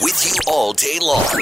with you all day long.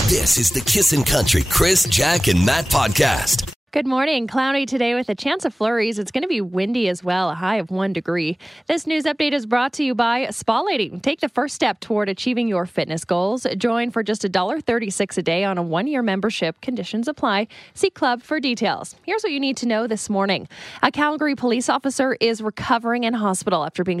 This is the Kissin' Country Chris, Jack, and Matt podcast. Good morning. Cloudy today with a chance of flurries. It's going to be windy as well, a high of one degree. This news update is brought to you by Spa Lady. Take the first step toward achieving your fitness goals. Join for just $1.36 a day on a one year membership. Conditions apply. See Club for details. Here's what you need to know this morning A Calgary police officer is recovering in hospital after being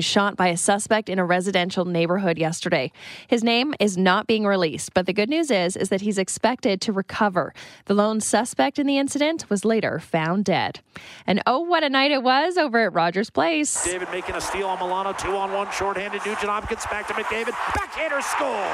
shot by a suspect in a residential neighborhood yesterday. His name is not being released, but the good news is, is that he's expected to recover. The lone suspect in the incident was later found dead. And oh, what a night it was over at Rogers Place. David making a steal on Milano, two on one, shorthanded. Nugent Hopkins back to McDavid. Backhander score.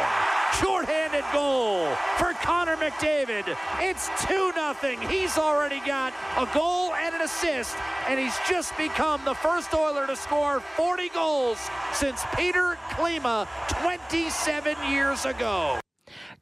Shorthanded goal for Connor McDavid. It's 2 0. He's already got a goal and an assist, and he's just become the first Oiler to score 40 goals since Peter Klima 27 years ago.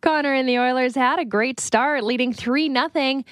Connor and the Oilers had a great start, leading 3 0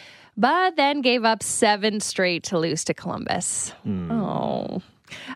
but then gave up seven straight to lose to Columbus. Hmm. Oh.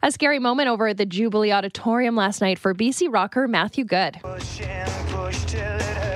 A scary moment over at the Jubilee Auditorium last night for BC rocker Matthew Good. You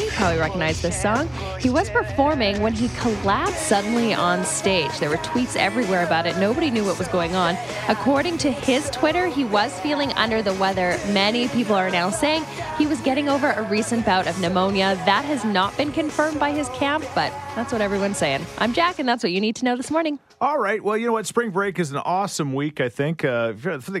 probably recognize this song. He was performing when he collapsed suddenly on stage. There were tweets everywhere about it. Nobody knew what was going on. According to his Twitter, he was feeling under the weather. Many people are now saying he was getting over a recent bout of pneumonia. That has not been confirmed by his camp, but that's what everyone's saying. I'm Jack, and that's what you need to know this morning. All right. Well, you know what? Spring break is an awesome week, I think, uh, for, for the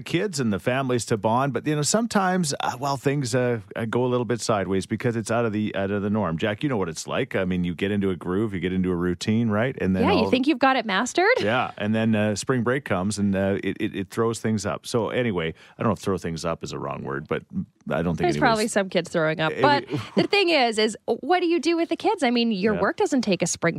kids and the families to bond. But you know, sometimes, uh, well, things uh, go a little bit sideways because it's out of the out of the norm. Jack, you know what it's like. I mean, you get into a groove, you get into a routine, right? And then Yeah, you all- think you've got it mastered? yeah, and then uh, spring break comes and uh, it, it it throws things up. So anyway, I don't know if "throw things up" is a wrong word, but I don't think There's anybody's- probably some kids throwing up. But the thing is, is what do you do with the kids? I mean, your Yeah. work doesn't take a spring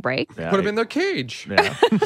break. Yeah, Put them in their cage. yeah.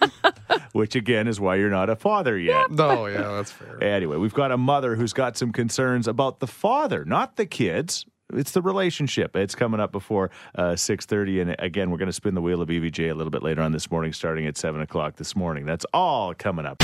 Which again is why you're not a father yet. No, oh, yeah, that's fair. Anyway, we've got a mother who's got some concerns about the father, not the kids. It's the relationship. It's coming up before uh, six thirty, and again, we're going to spin the wheel of BVJ a little bit later on this morning, starting at seven o'clock this morning. That's all coming up.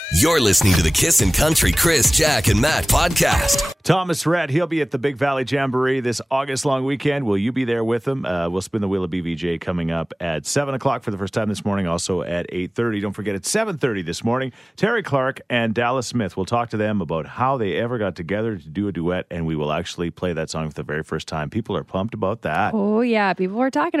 You're listening to the Kiss and Country Chris, Jack, and Matt podcast. Thomas Rhett, he'll be at the Big Valley Jamboree this August long weekend. Will you be there with him? Uh, we'll spin the wheel of BVJ coming up at seven o'clock for the first time this morning. Also at eight thirty. Don't forget at seven thirty this morning. Terri Clark and Dallas Smith. We'll talk to them about how they ever got together to do a duet, and we will actually play that song the very first time. People are pumped about that. Oh, yeah. People were talking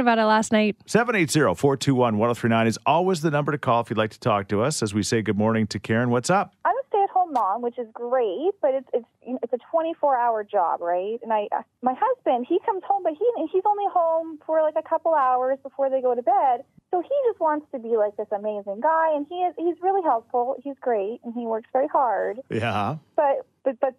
about it last night. 780-421-1039 is always the number to call if you'd like to talk to us. As we say good morning to Karen. What's up? I'm a stay-at-home mom, which is great, but it's it's it's a 24-hour job, right? And I, uh, my husband, he comes home, but he he's only home for like a couple hours before they go to bed. So he just wants to be like this amazing guy, and he is he's really helpful. He's great, and he works very hard. Yeah. But but but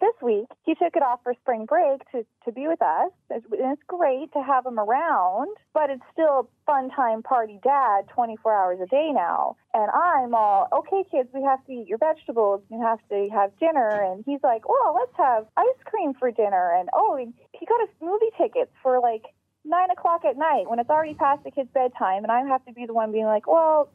this week he took it off for spring break to to be with us, It's- and it's great to have him around. But it's still fun time party dad 24 hours a day now, and I'm all okay, kids. We have to eat your vegetables. You have to have dinner, and he's like, well, let's have ice cream for dinner, and oh, he got us movie tickets for like nine o'clock at night when it's already past the kid's bedtime, and I have to be the one being like, well,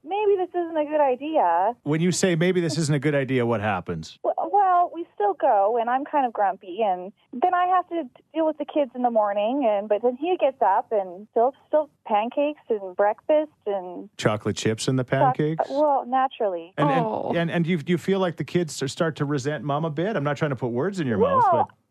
maybe this isn't a good idea. When you say maybe this isn't a good idea, what happens? Well, well, we still go, and I'm kind of grumpy, and then I have to deal with the kids in the morning, and but then he gets up and still still pancakes and breakfast and Chocolate chips in the pancakes? Well, naturally. And, Oh. and, and, and you, you feel like the kids start to resent mom a bit? I'm not trying to put words in your mouth, but I'm just the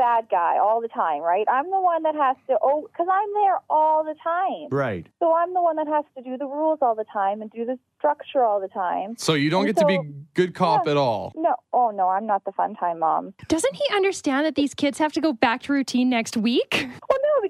bad guy all the time, right? I'm the one that has to oh, because I'm there all the time. right. So I'm the one that has to do the rules all the time and do the structure all the time. So you don't And get to be good cop Yeah. at all. No, oh no, I'm not the fun time mom. Doesn't he understand that these kids have to go back to routine next week? Well, no, because he goes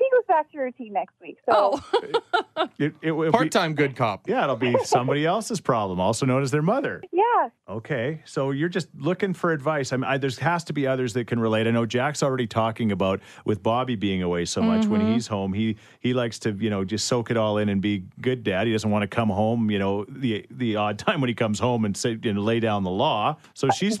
back to routine next week. So Oh, It, it will Part time good cop. Yeah, it'll be somebody else's problem, also known as their mother. yeah, Okay, so you're just looking for advice. I mean, I, there has to be others that can relate. I know Jack's already talking about with Bobby being away so much. When mm-hmm. he's home, he he likes to you know just soak it all in and be good dad. He doesn't want to come home, you know, the the odd time when he comes home and say and lay down the law. So she's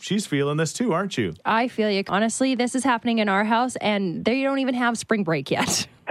she's feeling this too, aren't you? I feel you. Honestly, this is happening in our house, and they don't even have spring break yet.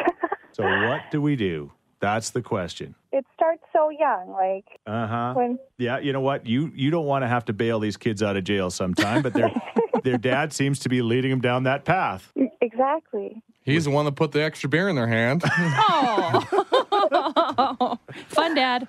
So what do we do? That's the question. it starts so young, like Uh huh. when Yeah, you know what? You you don't want to have to bail these kids out of jail sometime, but their their dad seems to be leading them down that path. Exactly. He's the one that put the extra beer in their hand. Oh, fun, Dad.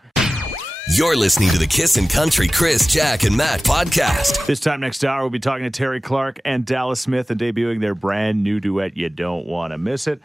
You're listening to the Kissin' Country Chris, Jack, and Matt podcast. This time next hour, we'll be talking to Terri Clark and Dallas Smith and debuting their brand new duet. You don't want to miss it.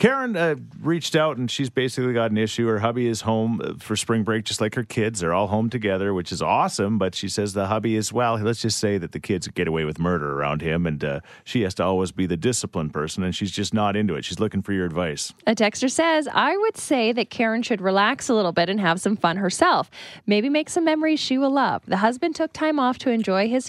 Karen uh, reached out and she's basically got an issue. Her hubby is home uh, for spring break, just like her kids. They're all home together, which is awesome. But she says the hubby is, well, let's just say that the kids get away with murder around him and uh, she has to always be the disciplined person and she's just not into it. She's looking for your advice. A texter says, I would say that Karen should relax a little bit and have some fun herself. Maybe make some memories she will love. The husband took time off to enjoy his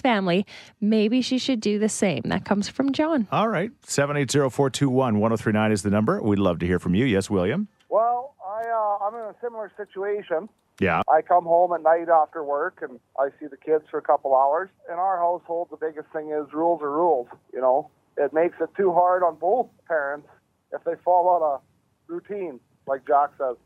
family. Maybe she should do the same. That comes from John. All right. 780 421 1039 is the number. We'd love to hear from you. Yes, William? Well, I uh, I'm in a similar situation. Yeah. I come home at night after work and I see the kids for a couple hours. In our household, the biggest thing is rules are rules. You know, it makes it too hard on both parents if they fall out of routine, like Jack says.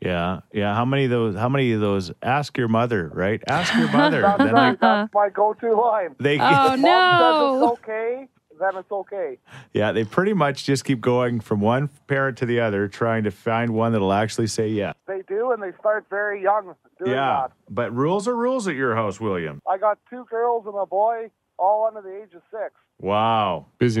Yeah. Yeah. How many of those? How many of those? Ask your mother, right? Ask your mother. That's, then right. they, That's my go-to line. they, Oh, Mom says no. it's okay, then it's okay. yeah, they pretty much just keep going from one parent to the other, trying to find one that'll actually say yeah. They do, and they start very young doing Yeah. that. But rules are rules at your house, William. I got two girls and a boy, all under the age of six. Wow. Busy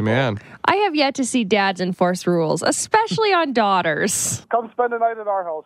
man. I have yet to see dads enforce rules, especially on daughters. Come spend a night at our house.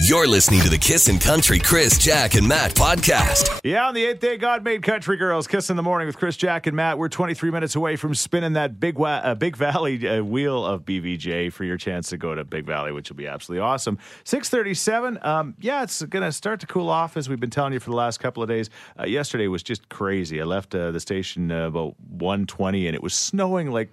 You're listening to the Kissin' Country Chris, Jack, and Matt podcast. Yeah, on the eighth day, God made country girls. Kiss in the morning with Chris, Jack, and Matt. We're 23 minutes away from spinning that big wa- uh, Big Valley uh, wheel of BVJ for your chance to go to Big Valley, which will be absolutely awesome. 637. Um, yeah, it's going to start to cool off as we've been telling you for the last couple of days. Uh, yesterday was just crazy. I left uh, the station uh, about 120 and it was snowing like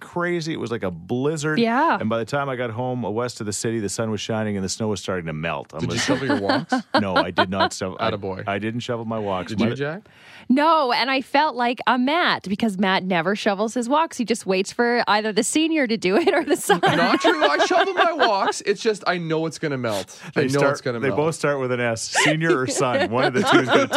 crazy. It was like a blizzard. Yeah. And by the time I got home uh, west of the city, the sun was shining and the snow was starting to melt. I'm Did you shovel your walks? no, I did not. So I, Attaboy. I didn't shovel my walks. Did My- you, Jack? No, and I felt like a Matt because Matt never shovels his walks. He just waits for either the senior to do it or the son. Not true. I shovel my walks. It's just I know it's gonna melt. I They know start- it's gonna They both start with an S. Senior or son. One of the two is going to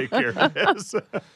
take care of this.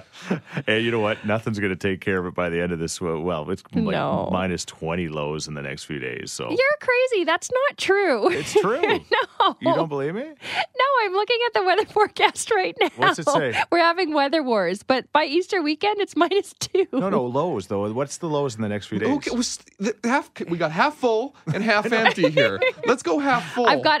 and you know what? Nothing's going to take care of it by the end of this. Well, well, it's like No. minus 20 lows in the next few days. So You're crazy. That's not true. it's true. no. You don't believe me? No, I'm looking at the weather forecast right now. What's it say? We're having weather wars, but by Easter weekend, it's minus two. No, no, lows, though. What's the lows in the next few days? Okay, was the, half, we got half full and half empty here. Let's go half full. I've got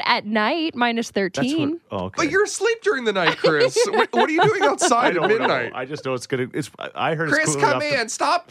at night minus That's 13. what, oh, okay. But you're asleep during the night, Chris. what, what are you doing outside at midnight? know. I just know it's going to. It's. I heard Chris, it's cooling come off to- in. Stop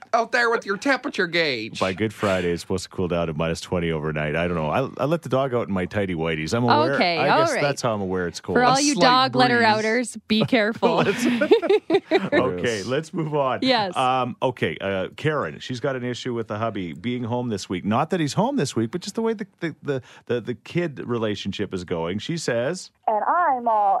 out there with your temperature gauge. by Good Friday, it's supposed to cool down to minus 20 overnight. I don't know. I, I let the dog out in my tidy whiteies. I'm aware. Okay, I all guess right. that's how I'm aware it's cold. For all you slight dog letter breeze. outers, be careful. okay, let's move on. Yes. Um, okay, uh, Karen, she's got an issue with the hubby being home this week. Not that he's home this week, but just the way the the, the, the, the kid relationship is going. She says, And I'm all,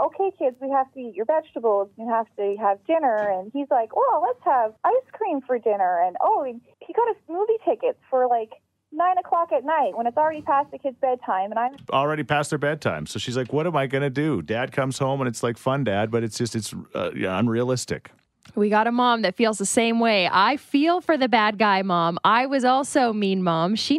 okay, kids, we have to eat your vegetables. You have to have dinner. And he's like, well, let's have ice cream for dinner. And oh, and he got us movie tickets for like nine o'clock at night when it's already past the kids' bedtime. And I'm already past their bedtime. So she's like, what am I going to do? Dad comes home and it's like fun, Dad, but it's just, it's uh, yeah, unrealistic. We got a mom that feels the same way. I feel for the bad guy mom. I was also mean mom. She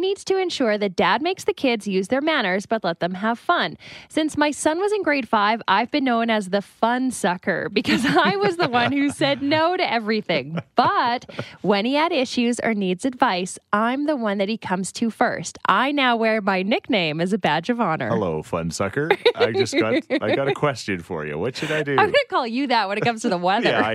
needs to ensure that dad makes the kids use their manners but let them have fun. Since my son was in grade 5, I've been known as the fun sucker because I was the one who said no to everything. But when he had issues or needs advice, I'm the one that he comes to first. I now wear my nickname as a badge of honor. Hello, fun sucker. I just got, I got a question for you. What should I do? I'm going to call you that when it comes to the weather. yeah, I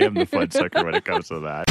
am the fun sucker when it comes to that.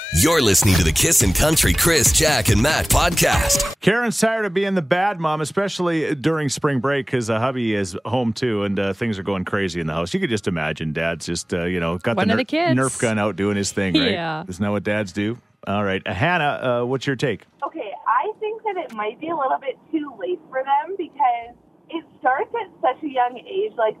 You're listening to the Kiss and Country Chris, Jack, and Matt podcast. Karen's tired of being the bad mom, especially during spring break because uh, hubby is home too, and uh, things are going crazy in the house. You could just imagine dad's just, uh, you know, got One the, of the kids. Nerf gun out doing his thing, right? Yeah. Isn't that what dads do? All right. Uh, Hannah, uh, what's your take? Okay, I think that it might be a little bit too late for them because it starts at such a young age. Like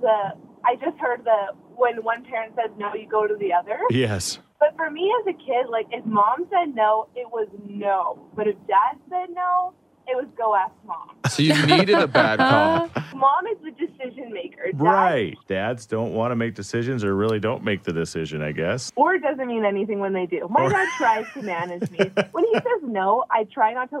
the, I just heard the when one parent says no, you go to the other. Yes. But for me as a kid, like if mom said no, it was no. But if dad said no, it was go ask mom. So you needed a bad cop. mom is the decision maker. Dad- Right. Dads don't want to make decisions or really don't make the decision, I guess. Or it doesn't mean anything when they do. My dad tries to manage me. When he says no, I try not to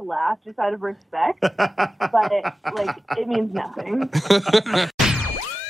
laugh just out of respect, but it, like it means nothing.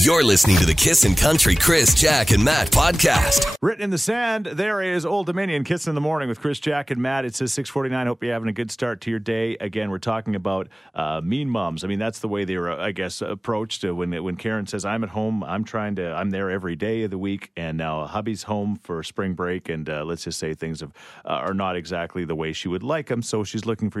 You're listening to the Kiss and Country Chris, Jack, and Matt podcast. Written in the sand, there is Old Dominion kissing in the morning with Chris, Jack, and Matt. It says 649. Hope you're having a good start to your day. Again, we're talking about uh, mean moms. I mean, that's the way they were, I guess, approached uh, when when Karen says, I'm at home, I'm trying to, I'm there every day of the week, and now hubby's home for spring break, and uh, let's just say things have, uh, are not exactly the way she would like them, so she's looking for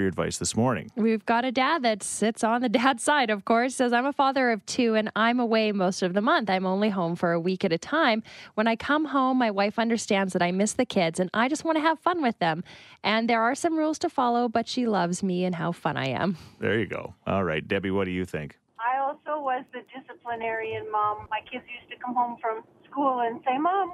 your advice this morning. We've got a dad that sits on the dad's side, of course, says, I'm a father of two and I'm away most of the month. I'm only home for a week at a time. When I come home, my wife understands that I miss the kids and I just want to have fun with them. And there are some rules to follow, but she loves me and how fun I am. There you go. All right, Debbie, what do you think? I also was the disciplinarian mom. My kids used to come home from school and say, Mom,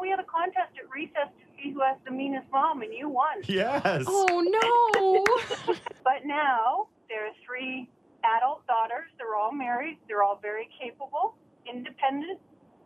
we had a contest at recess to see who has the meanest mom, and you won. Yes. Oh, no. But now there are three adult daughters. They're all married. They're all very capable, independent,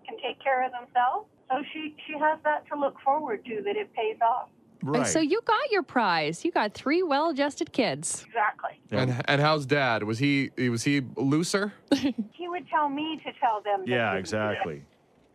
can take care of themselves. So she, she has that to look forward to, that it pays off. Right. And so you got your prize. You got three well adjusted kids. Exactly. And and how's dad? Was he was he looser? He would tell me to tell them. that yeah, he was exactly.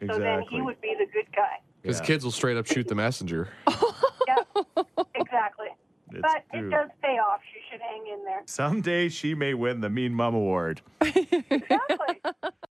So then he would be the good guy. His Yeah. kids will straight up shoot the messenger. Yeah, exactly. It's but true. it does pay off. You should hang in there. Someday she may win the Mean Mom Award. Exactly.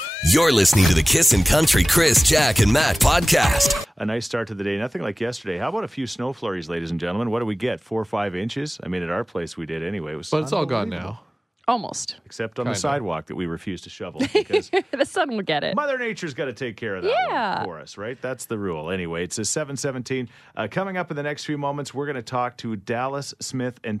You're listening to the Kiss and Country Chris, Jack, and Matt podcast. A nice start to the day. Nothing like yesterday. How about a few snow flurries, ladies and gentlemen? What do we get? Four or five inches? I mean, at our place we did anyway. It was But it's all gone now. Almost. Except on the Kinda. sidewalk that we refuse to shovel because the sun will get it. Mother Nature's got to take care of that Yeah. one for us, right? That's the rule. Anyway, it's a 717. Uh, coming up in the next few moments, we're going to talk to Dallas Smith and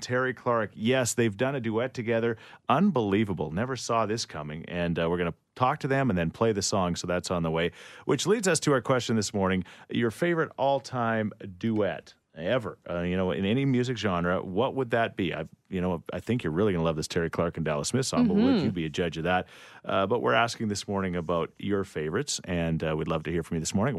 Terri Clark. Yes, they've done a duet together. Unbelievable. Never saw this coming. And uh, we're going to talk to them and then play the song. So that's on the way, which leads us to our question this morning your favorite all time duet. Ever, uh, you know, in any music genre, what would that be? I, you know, I think you're really going to love this Terri Clark and Dallas Smith song, but we'll let you be a judge of that. Uh, but we're asking this morning about your favorites, and uh, we'd love to hear from you this morning at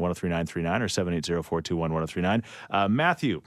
103939 or 780 421 1039. Uh, Matthew,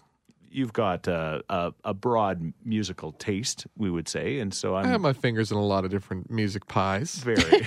you've got uh, a, a broad musical taste, we would say, and so I I'm have my fingers in a lot of different music pies. very,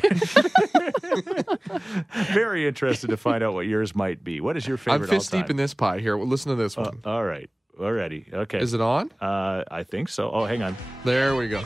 very interested to find out what yours might be. What is your favorite? I'm fist all deep in this pie. Here, well, listen to this Uh, one. all right, already, okay. Is it on? Uh, I think so. Oh, hang on. There we go.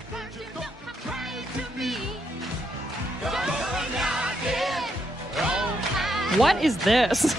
What is this?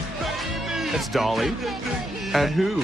It's Dolly. And who?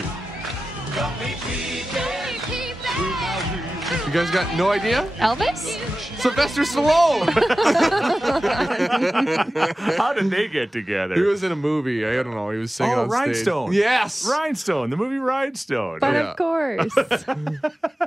You guys got no idea? Elvis? Sylvester Stallone. How did they get together? he was in a movie. I don't know. He was singing Oh, on stage. Rhinestone. Yes. Rhinestone, the movie Rhinestone. But Yeah. of course.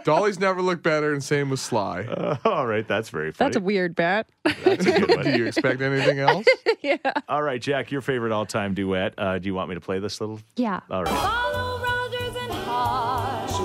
Dolly's never looked better, and same with Sly. Uh, all right, that's very funny. That's a weird bet. That's a good one. Do you expect anything else? yeah. All right, Jack, your favorite all-time duet. Uh, do you want me to play this little? Yeah. All right.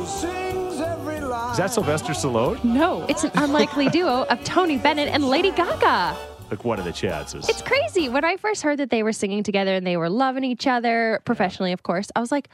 Is that Sylvester Stallone? No, it's an unlikely duo of Tony Bennett and Lady Gaga. Like, what are the chances? It's crazy. When I first heard that they were singing together and they were loving each other professionally, of course, I was like,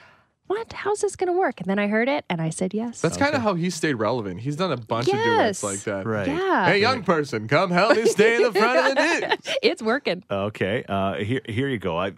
what? How's this going to work? And then I heard it and I said yes. That's kind of how he stayed relevant. He's done a bunch of duets like that. right. yeah. Hey, young person, come help me stay in the front of the news. it's working. Okay. Uh, here, here you go. I,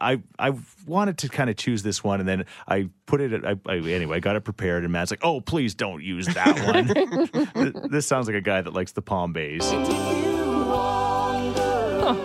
I, I wanted to kind of choose this one, and then I put it. I, I, anyway, I got it prepared, and Matt's like, "Oh, please don't use that one." Th- this sounds like a guy that likes the Palm Bays. I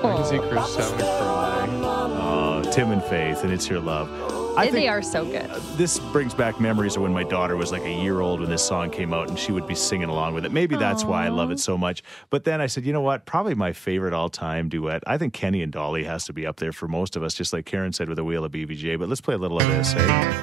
can see Chris having a cry. Uh, Tim and Faith, and it's your love. I they are so good. this brings back memories of when my daughter was like a year old when this song came out, and she would be singing along with it. Maybe that's why I love it so much. But then I said, you know what? Probably my favorite all-time duet. I think Kenny and Dolly has to be up there for most of us, just like Karen said with the wheel of BVJ. But let's play a little of this. Hey,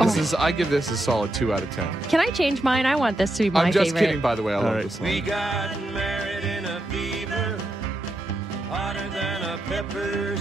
This is I give this a solid two out of ten. Can I change mine? I want this to be my favorite. I'm just favorite. kidding, by the way. I love right. this song.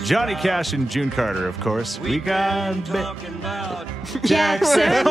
Johnny Cash and June Carter, of course. We got. Ba- Jackson.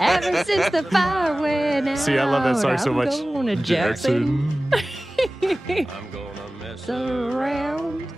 Ever since the fire went out. See, I love that song so much. I'm much. going to Jackson. Around.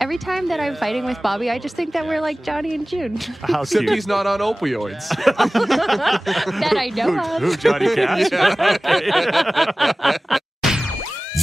Every time that I'm fighting with Bobby, I just think that we're like Johnny and June. How Except cute. he's not on opioids. that I know of. Who, Johnny Cash?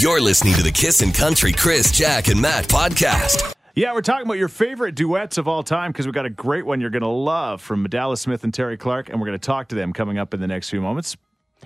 You're listening to the Kiss and Country Chris, Jack, and Matt podcast. Yeah, we're talking about your favorite duets of all time because we've got a great one you're going to love from Dallas Smith and Terri Clark, and we're going to talk to them coming up in the next few moments.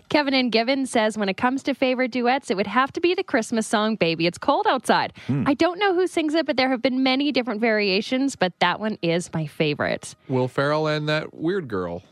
Kevin and Given says when it comes to favorite duets, it would have to be the Christmas song Baby It's Cold Outside. Hmm. I don't know who sings it, but there have been many different variations, but that one is my favorite. Will Ferrell and that weird girl.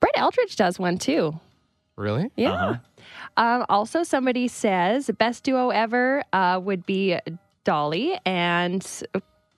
Brett Eldredge does one too. Really? Yeah. Uh-huh. Um, also, somebody says best duo ever uh, would be Dolly and.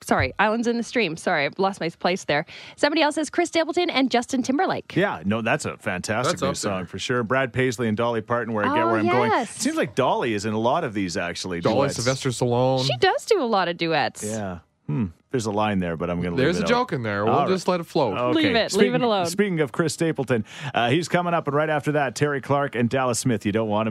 Sorry, Islands in the Stream. Sorry, I've lost my place there. Somebody else says Chris Stapleton and Justin Timberlake. Yeah, no, that's a fantastic That's new up there. song for sure. Brad Paisley and Dolly Parton, where I get Oh, where I'm going. yes. Seems like Dolly is in a lot of these actually. Dolly duets. Sylvester Stallone. She does do a lot of duets. Yeah. Hmm. There's a line there, but I'm going to There's leave a it out. joke in there. We'll All just let it float. Okay. Leave it. Leave it alone. Speaking of Chris Stapleton, uh, he's coming up, and right after that, Terri Clark and Dallas Smith. You don't want to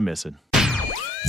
miss it.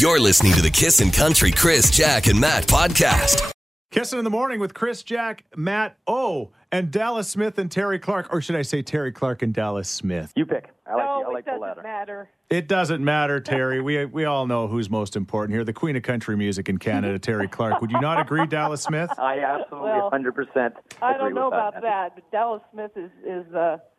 You're listening to the Kissin' Country Chris, Jack, and Matt podcast. Kissing in the morning with Chris, Jack, Matt, O, and Dallas Smith and Terri Clark, or should I say Terry Clark and Dallas Smith? You pick. I like, no, the, I like it doesn't latter. matter. It doesn't matter, Terri. We we all know who's most important here. The queen of country music in Canada, Terri Clark. Would you not agree, Dallas Smith? I absolutely Well, 100% I don't know with that. about that, but Dallas Smith is is uh,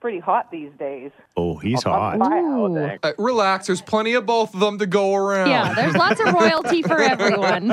pretty hot these days. Oh, he's hot. Wow, Ooh. Uh, relax. There's plenty of both of them to go around. Yeah, there's lots of royalty for everyone.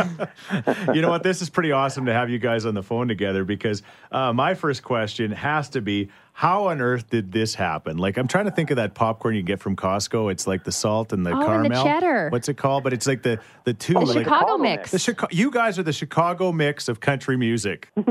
you know what? This is pretty awesome to have you guys on the phone together because uh, my first question has to be how on earth did this happen? Like, I'm trying to think of that popcorn you get from Costco. It's like the salt and the Oh, and the caramel. cheddar. What's it called? But it's like the the two. The like, Chicago Chicago mix. the Chicago. You guys are the Chicago mix of country music.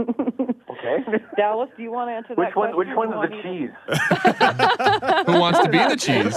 Okay. Dallas, do you want to answer which that one? question? Which or one is the cheese? Who wants to be the cheese?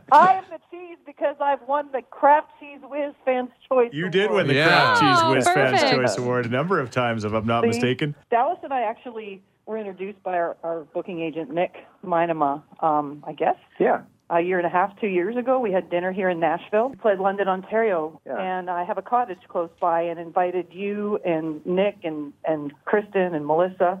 I am the cheese because I've won the Kraft Cheez Whiz Fans Choice. You did Award. win the Yeah. Kraft Cheese Oh, Fans. Choice Award a number of times, if I'm not See? mistaken. Dallas and I actually were introduced by our, our booking agent Nick Minema. Um, I guess Yeah. a year and a half, two years ago, we had dinner here in Nashville. We played London, Ontario, Yeah. and I have a cottage close by, and invited you and Nick and and Kristen and Melissa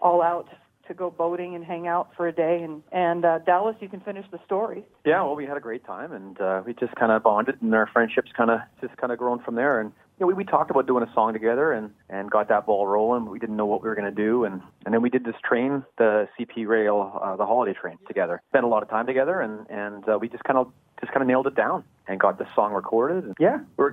all out to go boating and hang out for a day. And and uh, Dallas, you can finish the story. Yeah, well, we had a great time, and uh, we just kind of bonded, and our friendships kind of just kind of grown from there. And you know, we, we talked about doing a song together, and and got that ball rolling. We didn't know what we were going to do, and and then we did this train, the CP Rail, uh, the holiday train, together. Spent a lot of time together, and and uh, we just kind of just kind of nailed it down and got the song recorded. And yeah, we're,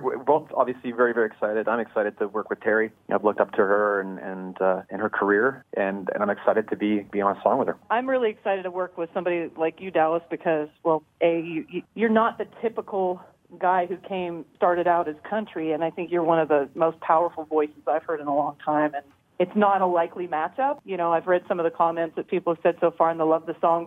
we're both obviously very very excited. I'm excited to work with Terri. I've looked up to her and and uh, and her career, and and I'm excited to be be on a song with her. I'm really excited to work with somebody like you, Dallas, because well, a you, you- you're not the typical guy who came started out as country, and I think you're one of the most powerful voices I've heard in a long time, and. It's not a likely matchup. You know, I've read some of the comments that people have said so far, and they love the song,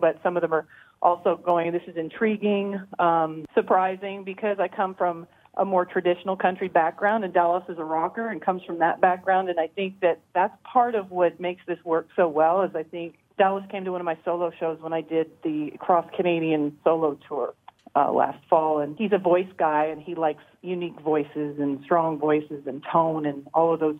but some of them are also going, this is intriguing, um, surprising, because I come from a more traditional country background, and Dallas is a rocker and comes from that background. And I think that that's part of what makes this work so well. Is I think Dallas came to one of my solo shows when I did the cross Canadian solo tour uh, last fall, and he's a voice guy, and he likes unique voices and strong voices and tone and all of those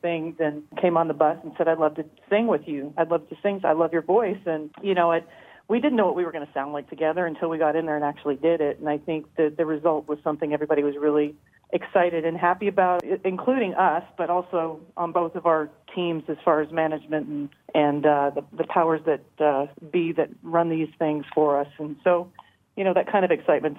things. And came on the bus and said, "I'd love to sing with you. I'd love to sing. I love your voice." And you know, it we didn't know what we were going to sound like together until we got in there and actually did it. And I think that the result was something everybody was really excited and happy about, including us, but also on both of our teams as far as management and and uh, the, the powers that uh, be that run these things for us. And so, you know, that kind of excitement's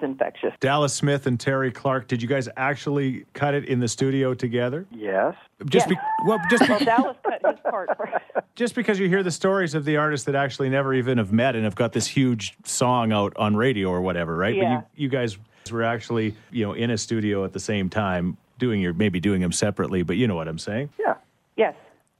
infectious. Dallas Smith and Terri Clark, did you guys actually cut it in the studio together? Yes. Just Yes. be, well, just Well, Dallas cut his part first. just because you hear the stories of the artists that actually never even have met and have got this huge song out on radio or whatever, right? Yeah. But you, you guys were actually, you know, in a studio at the same time, doing your maybe doing them separately, but you know what I'm saying? Yeah. Yes.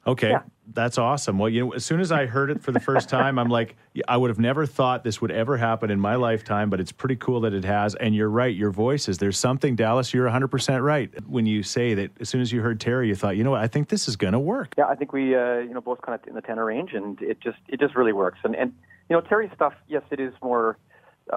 Okay, Yeah. That's awesome. Well, you know, as soon as I heard it for the first time, I'm like, I would have never thought this would ever happen in my lifetime, but it's pretty cool that it has. And you're right, your voices. There's something, Dallas. You're 100 percent right when you say that. As soon as you heard Terri, you thought, you know what? I think this is going to work. Yeah, I think we, uh, you know, both kind of in the tenor range, and it just, it just really works. And and you know, Terri's stuff, yes, it is more,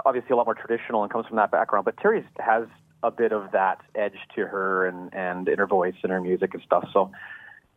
obviously a lot more traditional and comes from that background. But Terri's has a bit of that edge to her and and in her voice and her music and stuff. So,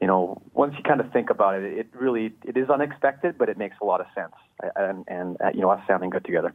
you know, once you kind of think about it, it really it is unexpected, but it makes a lot of sense. And and uh, you know, us sounding good together.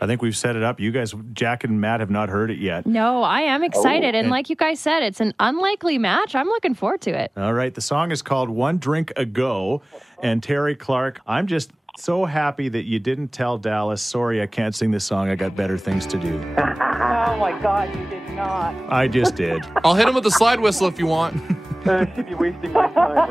I think we've set it up. You guys, Jack and Matt, have not heard it yet. No, I am excited. Oh. and like you guys said, it's an unlikely match. I'm looking forward to it. All right. The song is called One Drink Ago. And Terri Clark, I'm just so happy that you didn't tell Dallas, sorry, I can't sing this song. I got better things to do. Oh my God, you did not. I just did. I'll hit him with the slide whistle if you want. Uh, she'd be wasting my time,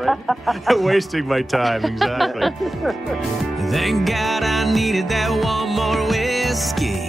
right? Wasting my time, exactly. Thank God I needed that one more whiskey.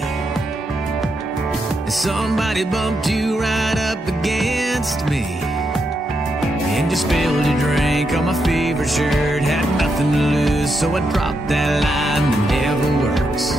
Somebody bumped you right up against me. And you spilled a drink on my favorite shirt. Had nothing to lose, so I dropped that line that never works.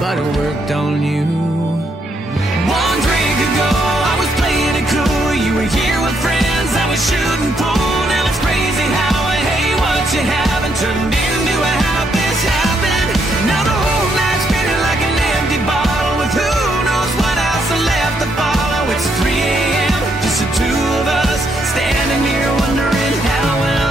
But it worked on you. One drink ago,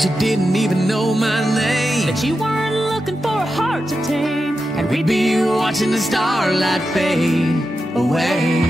That you didn't even know my name. That you weren't looking for a heart to tame. And we'd be watching the starlight fade away.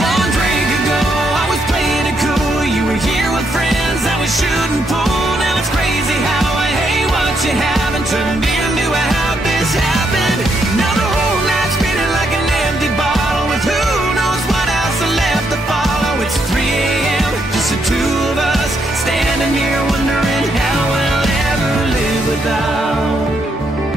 One drink ago, I was playing it cool. You were here with friends, I was shooting pool. Now it's crazy how I hate what you haven't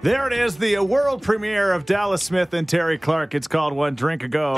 There it is, the world premiere of Dallas Smith and Terri Clark. It's called One Drink Ago.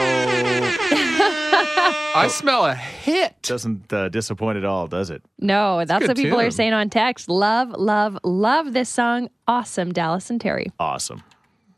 I smell a hit. Doesn't uh, disappoint at all, does it? No, that's what people are saying on text. Love, love, love this song. Awesome, Dallas and Terri. Awesome.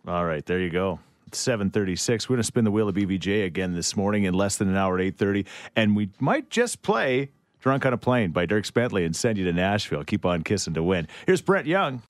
All right, there you go. 736. We're going to spin the wheel of BVJ again this morning in less than an hour at 830. And we might just play Drunk on a Plane by Dierks Bentley and send you to Nashville. Keep on kissing to win. Here's Brett Young.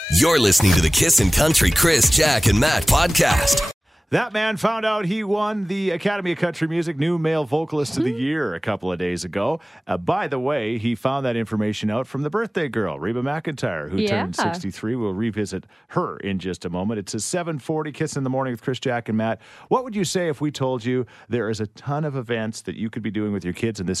You're listening to the Kiss and Country Chris, Jack, and Matt podcast. That man found out he won the Academy of Country Music New Male Vocalist of the Year a couple of days ago. Uh, by the way, he found that information out from the birthday girl, Reba McEntire, who turned 63. We'll revisit her in just a moment. It's a 740 Kiss in the Morning with Chris, Jack, and Matt. What would you say if we told you there is a ton of events that you could be doing with your kids in this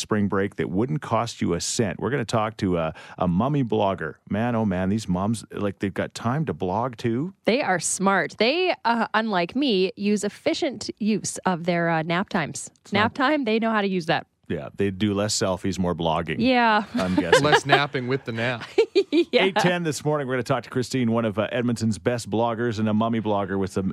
spring break that wouldn't cost you a cent? We're going to talk to a, a mummy blogger. Man, oh man, these moms, like they've got time to blog too. They are smart. They, uh, unlike me, use efficient use of their uh, nap times. nap time, they know how to use that. Yeah, they do less selfies, more blogging. Yeah. I'm guessing. Less napping with the nap. yeah. 810 this morning, we're going to talk to Christine, one of uh, Edmonton's best bloggers and a mummy blogger with some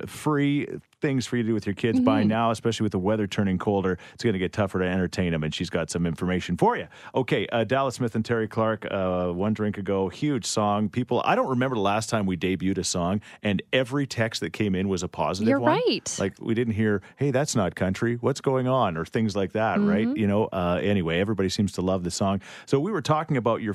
free things for you to do with your kids by Mm-hmm. now, especially with the weather turning colder. It's going to get tougher to entertain them, and she's got some information for you. Okay, uh, Dallas Smith and Terri Clark, uh, one drink ago, huge song. People, I don't remember the last time we debuted a song, and every text that came in was a positive You're one. right. Like we didn't hear, "Hey, that's not country. What's going on?" or things like that, right? Mm-hmm. You know. Uh, anyway, everybody seems to love the song. So we were talking about your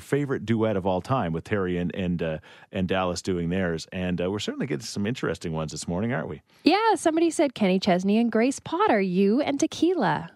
favorite duet of all time with Terri and and uh, and Dallas doing theirs, and uh, we're certainly getting some interesting ones this morning, aren't we? Yeah, somebody said Kenny Chesney and Grace Potter, you and tequila.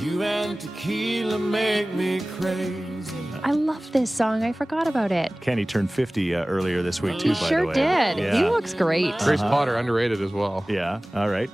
You and tequila make me crazy. I love this song. I forgot about it. Kenny turned 50 uh, earlier this week, too, He by the sure way. did. Yeah. He looks great. Grace Uh-huh. Potter, underrated as well. Yeah. All right.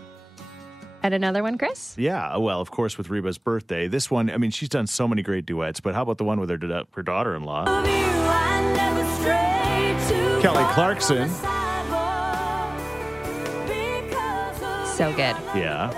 And another one, Chris? Yeah. Well, of course, with Reba's birthday. This one, I mean, she's done so many great duets, but how about the one with her, her daughter in law? Kelly Clarkson. So good. Yeah.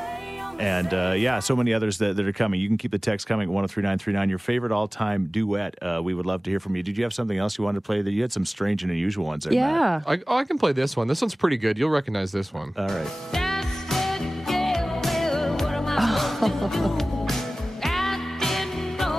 And uh, yeah, so many others that, that are coming. You can keep the text coming at 103939. Your favorite all time duet. Uh, we would love to hear from you. Did you have something else you wanted to play? That You had some strange and unusual ones there, Yeah. I, oh, I can play this one. This one's pretty good. You'll recognize this one. All right.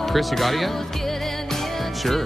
Chris, you got it yet? Sure.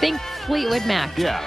Think Fleetwood Mac. Yeah.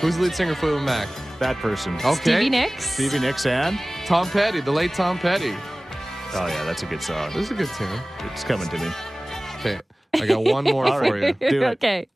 Who's the lead singer for Fleetwood Mac? That person. Okay. Stevie Nicks. Stevie Nicks and? Tom Petty, the late Tom Petty. Oh, yeah, that's a good song. This is a good tune. It's coming to me. Okay, I got one more All for you. Do it. okay.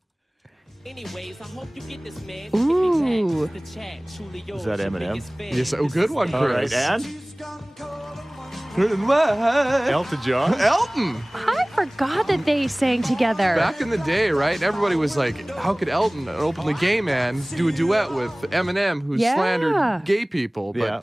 Anyways, I hope you get this man. Ooh. The chat, Is that Eminem? Yes, oh, good one, Chris. All right. And? Elton John. Elton. I forgot that they sang together. Back in the day, right? Everybody was like, "How could Elton, an openly gay man, do a duet with Eminem, who Yeah. slandered gay people?" But Yeah.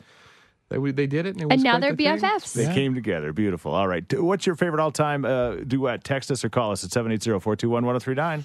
they, they did it, and, it was and now they're the thing. BFFs. They came together. Beautiful. All right. What's your favorite all time uh, duet? Text us or call us at 780 421 1039.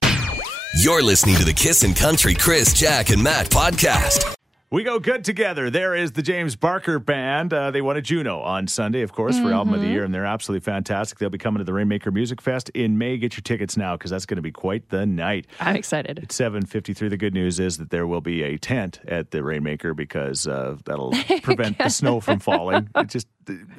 You're listening to the Kiss and Country Chris, Jack, and Matt podcast. We go good together. There is the James Barker Band. Uh, they won a Juno on Sunday, of course, for Album of the Year, and they're absolutely fantastic. They'll be coming to the Rainmaker Music Fest in May. Get your tickets now because that's going to be quite the night. I'm excited. It's 7.53. The good news is that there will be a tent at the Rainmaker because uh, that'll prevent the snow from falling. It just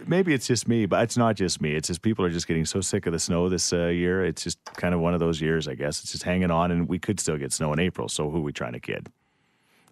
Maybe it's just me, but it's not just me. It's just people are just getting so sick of the snow this uh, year. It's just kind of one of those years, I guess. It's just hanging on, and we could still get snow in April. So who are we trying to kid?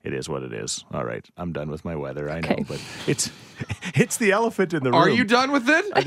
It is what it is. All right, I'm done with my weather. I know, but it's it's the elephant in the room. Are you done with it? I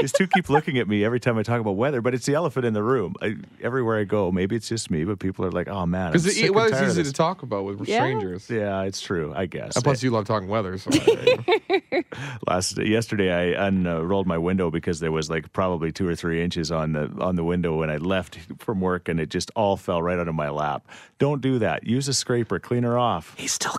these two keep looking at me every time I talk about weather, but it's the elephant in the room. I, everywhere I go, maybe it's just me, but people are like, "Oh man, I'm Because sick it and was tired of easy this." to talk about with Yeah. strangers. Yeah, it's true. I guess. And plus, you love talking weather. So last yesterday I unrolled my window because there was like probably two or three inches on the on the window when I left from work, and it just all fell right onto my lap. Don't do that. Use a scraper, clean her off. He's still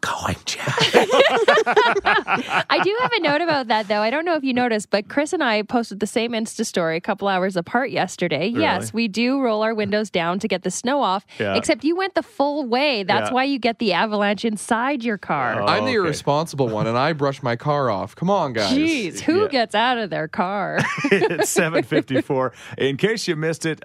going, Jack. I do have a note about that, though. I don't know if you noticed, but Chris and I posted the same Insta story a couple hours apart yesterday. Yes, we do roll our windows down to get the snow off, Yeah. except you went the full way. That's Yeah. why you get the avalanche inside your car. Oh, I'm the okay. irresponsible one, and I brush my car off. Come on, guys. Jeez, who Yeah. gets out of their car? it's 754. In case you missed it,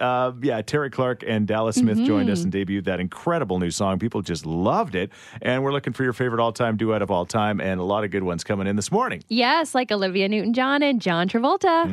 uh, yeah, Terri Clark and Dallas Smith joined us and debuted that incredible new song. People just loved it. And we're looking for your favorite all time duet of all time, and a lot of good ones coming in this morning. Yes, like Olivia Newton John and John Travolta.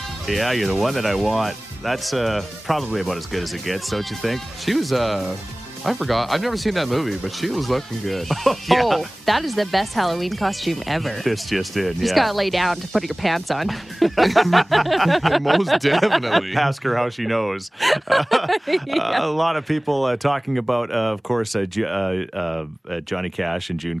Yeah, you're the one that I want. That's uh, probably about as good as it gets, don't you think? She was, uh, I forgot. I've never seen that movie, but she was looking good. Oh, that is the best Halloween costume ever. This just in. You just yeah. gotta lay down to put your pants on. Most definitely. Ask her how she knows. a lot of people uh, talking about, uh, of course, uh, uh, uh, uh, Johnny Cash and June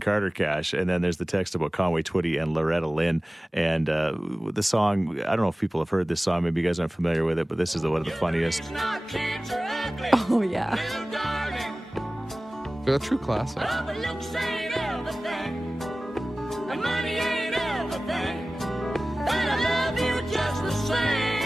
Carter Cash, and then there's the text about Conway Twitty and Loretta Lynn, and uh, the song. I don't know if people have heard this song. Maybe you guys aren't familiar with it, but this is the, one of the funniest. oh yeah. A true classic.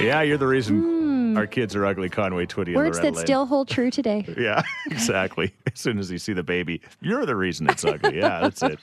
Yeah, you're the reason our kids are ugly. Conway Twitty and Hmm. Words Loretta that Lynn. still hold true today. Yeah, exactly. As soon as you see the baby, you're the reason it's ugly. Yeah, that's it.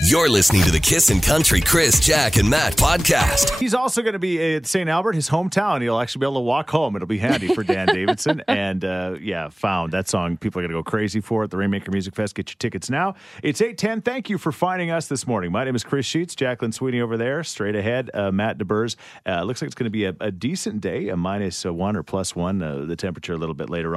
You're listening to the Kissin' Country Chris, Jack, and Matt podcast. He's also going to be at St. Albert, his hometown. He'll actually be able to walk home. It'll be handy for Dan Davidson. And uh, yeah, found that song. People are going to go crazy for it. The Rainmaker Music Fest. Get your tickets now. It's 810. Thank you for finding us this morning. My name is Chris Sheets. Jacqueline Sweeney over there. Straight ahead, uh, Matt DeBurs. Uh, looks like it's going to be a, a decent day, a minus uh, one or plus one. Uh, the temperature a little bit later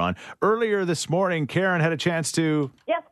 on. Earlier this morning, Karen had a chance to Yes, please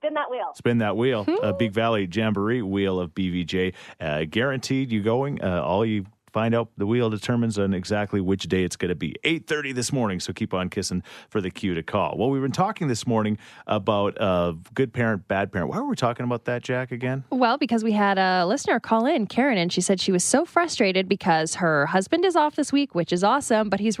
spin that wheel. spin that wheel, a Big Valley Jamboree wheel of BVJ. Uh, guaranteed you going. Uh, all you find out the wheel determines on exactly which day it's going to be 8.30 this morning so keep on kissing for the cue to call well we've been talking this morning about uh, good parent bad parent why were we talking about that jack again Well, because we had a listener call in, Karen, and she said she was so frustrated because her husband is off this week, which is awesome, but he's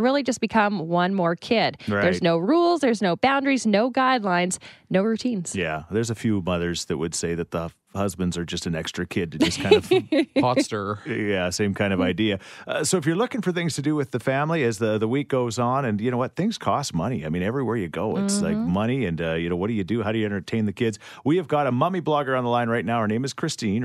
really just become one more kid. Right. There's no rules, there's no boundaries, no guidelines, no routines. yeah there's a few mothers that would say that the husbands are just an extra kid to just kind of Pot stir. Yeah, same kind of idea. Uh, so if you're looking for things to do with the family as the, the week goes on, and you know what, things cost money. I mean, everywhere you go, it's like money, and uh, you know, what do you do? How do you entertain the kids? We have got a mummy blogger on the line right now. Her name is Christine,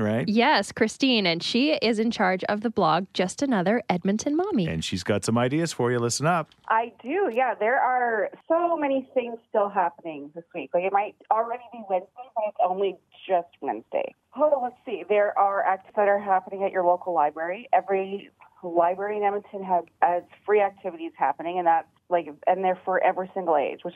right? Yes, Christine, and she is in charge of the blog Just Another Edmonton Mommy. And she's got some ideas for you. Listen up. I do, yeah. There are so many things still happening this week. Like it might already be Wednesday, but it's only just Wednesday. Oh, let's see. There are acts that are happening at your local library. Every library in Edmonton has, has free activities happening, and that's like, and they're for every single age, which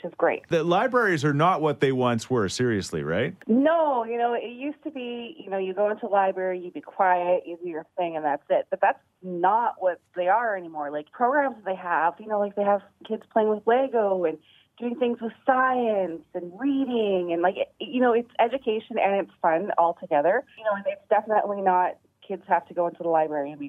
is great. The libraries are not what they once were. Seriously, right? No, you know, it used to be, you know, you go into the library, you be quiet, you do your thing, and that's it. But that's not what they are anymore. Like programs they have, you know, like they have kids playing with Lego and doing things with science and reading and like, you know, it's education and it's fun all together. You know, and it's definitely not kids have to go into the library and be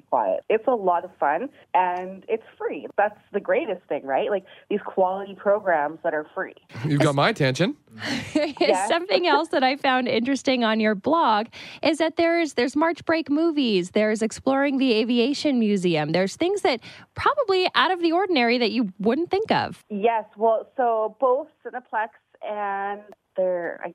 quiet. It's a lot of fun and it's free. That's the greatest thing, right? Like these quality programs that are free. You've got my attention. Something else that I found interesting on your blog is that there's there's March break movies, there's exploring the aviation museum, there's things that probably out of the ordinary that you wouldn't think of. Yes, well, so both Cineplex and their I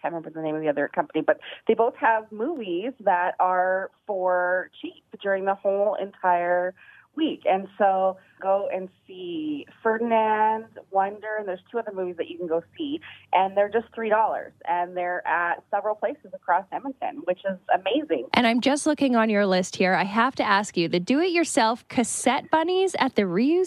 can't remember the name of the other company, but they both have movies that are for cheap during the whole entire week. And so go and see Ferdinand, Wonder, and there's two other movies that you can go see, and they're just three dollars, and they're at several places across Edmonton, which is amazing. And I'm just looking on your list here. I have to ask you, the do-it-yourself cassette bunnies at the reuse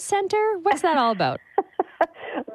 center, what's that all about?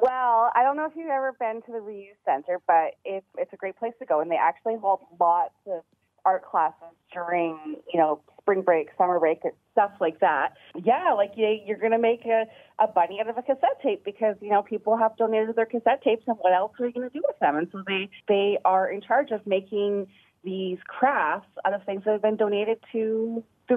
Well, I don't know if you've ever been to the Reuse Center, but it's it's a great place to go, and they actually hold lots of art classes during you know spring break, summer break, stuff like that. Yeah, like you, you're gonna make a a bunny out of a cassette tape because you know people have donated their cassette tapes, and what else are you gonna do with them? And so they they are in charge of making these crafts out of things that have been donated to the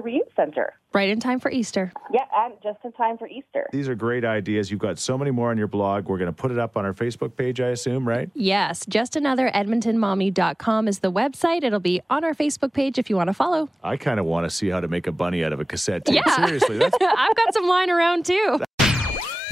Reuse Center. Right in time for Easter. Yeah, and just in time for Easter. These are great ideas. You've got so many more on your blog. We're going to put it up on our Facebook page, I assume, right? Yes, just another edmontonmommy.com is the website. It'll be on our Facebook page if you want to follow. I kind of want to see how to make a bunny out of a cassette tape. Yeah. Seriously, that's I've got some lying around too.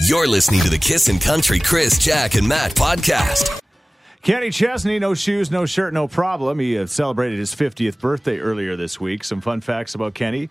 You're listening to the Kissin' Country Chris, Jack, and Matt podcast. Kenny Chesney, no shoes, no shirt, no problem. He uh, celebrated his 50th birthday earlier this week. Some fun facts about Kenny.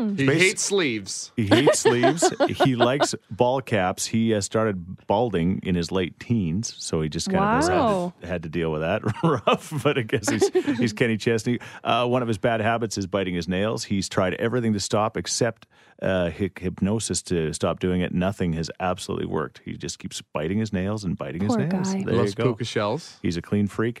He hates sleeves. He hates sleeves. he likes ball caps. He uh, started balding in his late teens, so he just kind of has had, to, had to deal with that. Rough, but I guess he's, he's Kenny Chesney. Uh, one of his bad habits is biting his nails. He's tried everything to stop except uh, hypnosis to stop doing it. Nothing has absolutely worked. He just keeps biting his nails and biting Poor his nails. guy. There you Loves go. puka shells. He's a clean freak,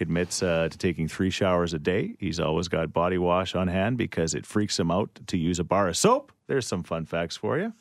admits uh, to taking three showers a day. He's always got body wash on hand because it freaks him out to use a bar of soap. There's some fun facts for you.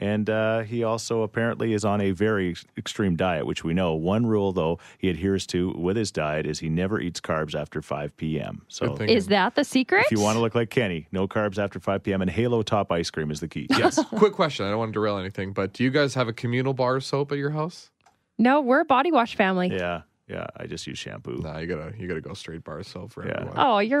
And uh, he also apparently is on a very ex- extreme diet, which we know. One rule, though, he adheres to with his diet is he never eats carbs after 5 p.m. So Is that the secret? if you want to look like Kenny, no carbs after 5 p.m. and Halo Top ice cream is the key. Yes. Quick question. I don't want to derail anything, but do you guys have a communal bar of soap at your house? no, we're a body wash family. yeah, yeah. I just use shampoo. Nah, you gotta you gotta go straight bar soap for Yeah. everyone. Oh, you're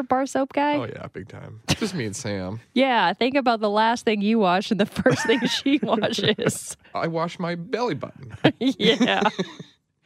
a bar soap guy? Oh yeah, big time. Just me and Sam. Yeah, think about the last thing you wash and the first thing she washes. I wash my belly button. yeah.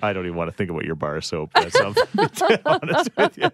I don't even want to think about your bar of soap. That's something, to be honest with you.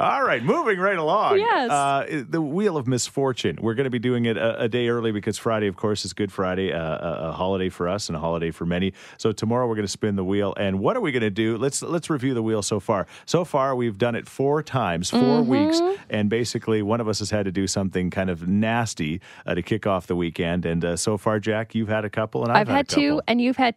All right, moving right along. Yes. Uh, the Wheel of Misfortune. We're going to be doing it a, a day early because Friday, of course, is Good Friday, uh, a, a holiday for us and a holiday for many. So tomorrow we're going to spin the wheel. And what are we going to do? Let's let's review the wheel so far. So far, we've done it four times, 4 Mhm. weeks, and basically one of us has had to do something kind of nasty uh, to kick off the weekend. And uh, so far, Jack, you've had a couple, and I've, I've had a two, and you've had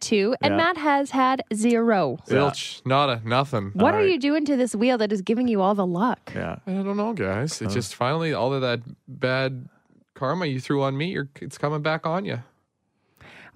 two, and Yeah. Matt has had zero. Zilch, nada, nothing. What are you doing to this wheel that is giving you all the luck? Yeah. I don't know, guys. It's uh-huh. just finally all of that bad karma you threw on me, you're, it's coming back on you.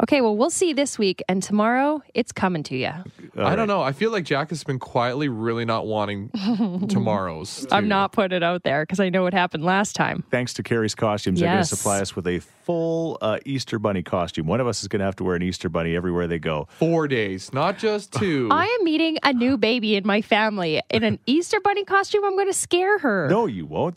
Okay, well, we'll see this week, and tomorrow it's coming to you. I don't know. I feel like Jack has been quietly really not wanting tomorrow's. I'm too. not putting it out there because I know what happened last time. Thanks to Carrie's Costumes, they're going to Yes. supply us with a full uh, Easter Bunny costume. One of us is going to have to wear an Easter Bunny everywhere they go. Four days, not just two. I am meeting a new baby in my family in an Easter bunny costume. I'm going to scare her. No, you won't.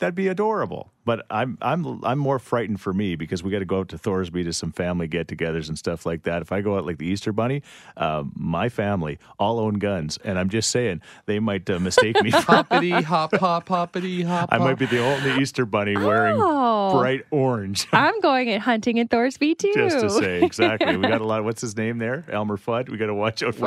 That'd be adorable. But I'm I'm I'm more frightened for me because we got to go out to Thorsby to some family get-togethers and stuff like that. If I go out like the Easter Bunny, uh, my family all own guns, and I'm just saying they might uh, mistake me. for hoppity hop hop hoppity hop. I might be the only Easter Bunny wearing Oh. bright orange. I'm going and hunting in Thorsby too. Just to say, exactly. We got a lot. Of, what's his name there? Elmer Fudd. We got to watch out for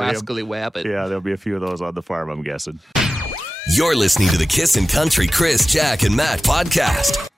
Rascally him. Wabbit. Yeah, there'll be a few of those on the farm. I'm guessing. You're listening to the Kissin' Country Chris, Jack, and Matt podcast.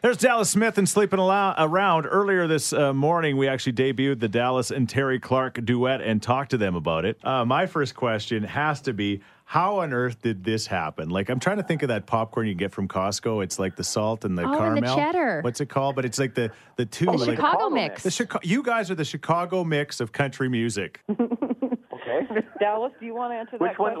There's Dallas Smith and sleeping around. Earlier this uh, morning, we actually debuted the Dallas and Terri Clark duet and talked to them about it. Uh, my first question has to be. How on earth did this happen? Like, I'm trying to think of that popcorn you get from Costco. It's like the salt and the Oh, and caramel. the cheddar. What's it called? But it's like the the two. The like, Chicago mix. The Chicago. You guys are the Chicago mix of country music. Okay. Dallas, do you want to answer Which that one? question?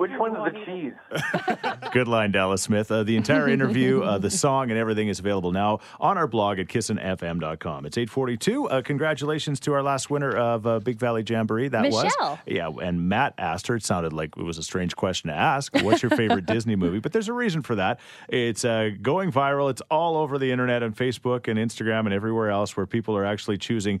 Which or one's the cheese? Good line, Dallas Smith. Uh, the entire interview, uh, the song, and everything is available now on our blog at kissinfm.com. It's 842. Uh, congratulations to our last winner of uh, Big Valley Jamboree. That was. Michelle. Yeah, and Matt asked her. It sounded like it was a strange question to ask. What's your favorite Disney movie? But there's a reason for that. It's uh, going viral. It's all over the internet and Facebook and Instagram and everywhere else where people are actually choosing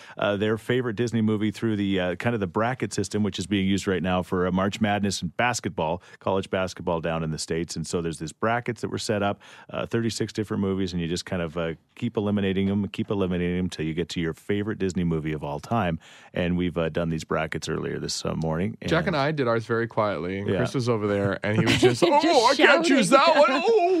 uh, their favorite Disney movie through the uh, kind of the bracket system, which is being used right now for uh, March Madness and basketball, college basketball down in the States. And so there's this brackets that were set up, uh, 36 different movies, and you just kind of uh, keep eliminating them, keep eliminating them till you get to your favorite Disney movie of all time. And we've uh, done these brackets earlier this uh, morning. Jack and I did ours very quietly. and Yeah. Chris was over there, and he was just, Just "Oh, I can't choose that one. Oh,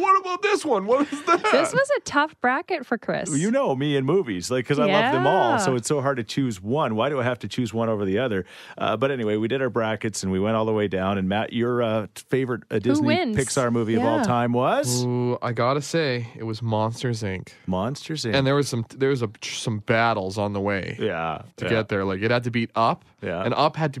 what about this one? What is that?" This was a tough bracket for Chris. You know me in movies, like because I love them all, so it's so hard to choose one. Why do I have to choose one over the other? Uh, but anyway, we did our brackets and we went all the way down. And Matt, your uh, favorite uh, Disney? Pixar movie of all time was Ooh, I gotta say, it was Monsters Inc. Monsters Inc. And there was some there was a, some battles on the way yeah, to yeah, get there. Like it had to beat Up, Yeah. and Up had to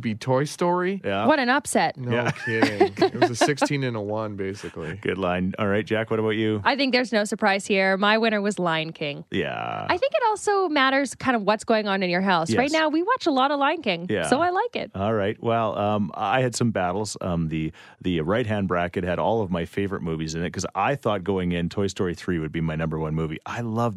be Toy Story. yeah. What an upset. No Yeah. kidding. it was a sixteen and a one, basically. Good line. All right, Jack. What about you? I think there's no surprise here. My winner was Lion King. Yeah. I think it also matters kind of what's going on in your house. Right now, we watch a lot of Lion King, Yeah. so I like it. All right. Well, um, I had some battles. Um, the the right hand bracket had all of my favorite movies in it because I thought going in Toy Story three would be my number one movie. I love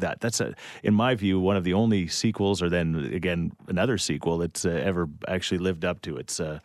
that. That's a, in my view, one of the only sequels, or then again another sequel that's uh, ever actually lived up to. It's. Uh,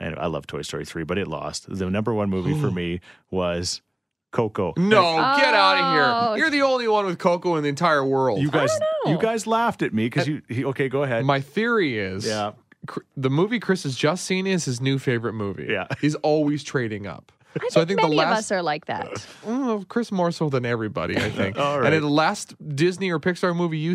and I love Toy Story three, but it lost. The number one movie for me was Coco. No, get out of Oh. here. You're the only one with Coco in the entire world. You guys, know. you guys laughed at me because you. He, okay, go ahead. My theory is Yeah. cr- the movie Chris has just seen is his new favorite movie. Yeah. He's always trading up. I so think I think many the of us are like that. Oh, Chris more so than everybody, I think. All And the last Disney or Pixar movie you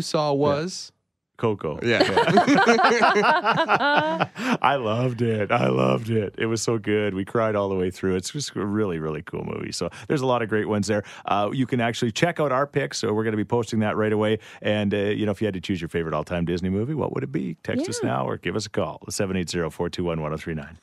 saw was Coco. yeah. I loved it. I loved it. It was so good. We cried all the way through. It's just a really, really cool movie. So there's a lot of great ones there. Uh, you can actually check out our picks. So we're going to be posting that right away. And, uh, you know, if you had to choose your favorite all time Disney movie, what would it be? Text us now or give us a call 780 421 1039.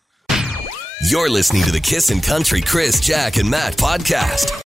You're listening to the Kissin' Country Chris, Jack, and Matt podcast.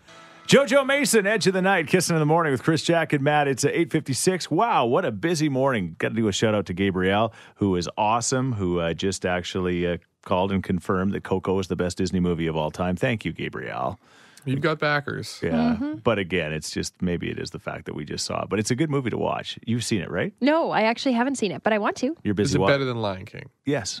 JoJo Mason, Edge of the Night, Kissing in the Morning with Chris, Jack, and Matt. It's uh, 8.56. Wow, what a busy morning. Got to do a shout out to Gabrielle, who is awesome, who uh, just actually uh, called and confirmed that Coco is the best Disney movie of all time. Thank you, Gabrielle. You've got backers. Yeah. But again, it's just maybe it is the fact that we just saw it. But it's a good movie to watch. You've seen it, right? No, I actually haven't seen it, but I want to. You're busy. Is it wa- better than Lion King? Yes.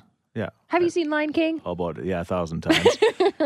Yeah. Have you seen Lion King? How about it? Yeah, a thousand times.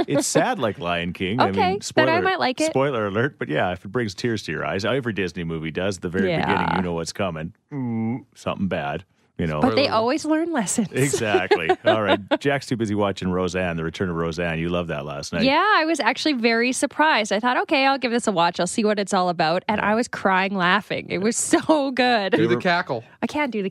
it's sad like Lion King. I Okay, mean, but spoiler, I might like it. Spoiler alert, but yeah, if it brings tears to your eyes, every Disney movie does. At the very Yeah. beginning, you know what's coming. Ooh, something bad. You know. But they always learn lessons. Exactly. All right. Jack's too busy watching Roseanne, The Return of Roseanne. You loved that last night. Yeah, I was actually very surprised. I thought, okay, I'll give this a watch. I'll see what it's all about. And I was crying laughing. It was so good. Do the cackle. I can't do the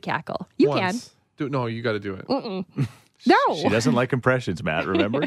cackle. You Once. Do, no, you got to do it. No. She doesn't like impressions, Matt, remember?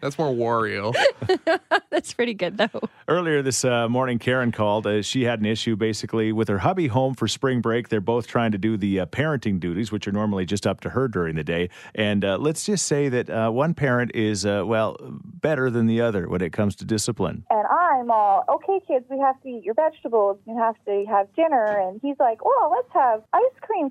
That's more Wario. That's pretty good, though. Earlier this uh, morning, Karen called. Uh, she had an issue basically with her hubby home for spring break. They're both trying to do the uh, parenting duties, which are normally just up to her during the day. And uh, let's just say that uh, one parent is, uh, well, better than the other when it comes to discipline. And I'm all, okay, kids, we have to eat your vegetables. You have to have dinner. And he's like, well, let's have ice cream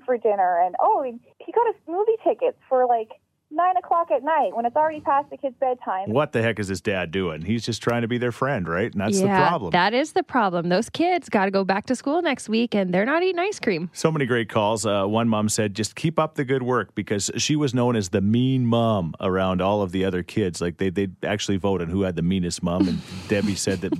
for dinner. And oh, he got us movie tickets for like nine o'clock at night when it's already past the kid's bedtime. What the heck is this dad doing? He's just trying to be their friend, right? And that's yeah, the problem. That is the problem. Those kids got to go back to school next week and they're not eating ice cream. So many great calls. Uh, one mom said, just keep up the good work because she was known as the mean mom around all of the other kids. Like they, they actually vote on who had the meanest mom. And Debbie said that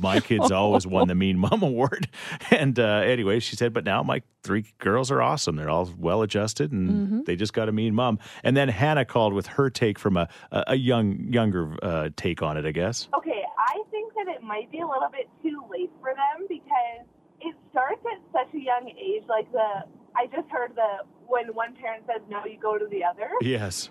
my kids always won the mean mom award. And uh, anyway, she said, but now my three girls are awesome. They're all well adjusted and Mm-hmm. they just got a mean mom. And then Hannah called with her take from a, a, young, younger uh, take on it, I guess. Okay, I think that it might be a little bit too late for them because it starts at such a young age. Like the, I just heard the when one parent says no, you go to the other. Yes.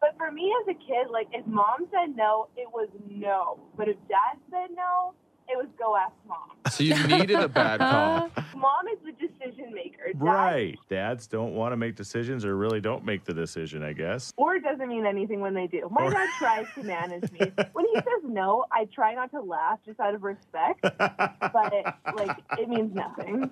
But for me as a kid, like if mom said no, it was no. But if dad said no, it was go ask mom. So you needed a bad call. Mom is the decision maker. Dad, Right. Dads don't want to make decisions or really don't make the decision, I guess. Or it doesn't mean anything when they do. My Or- dad tries to manage me. When he says no, I try not to laugh just out of respect. but it, like it means nothing.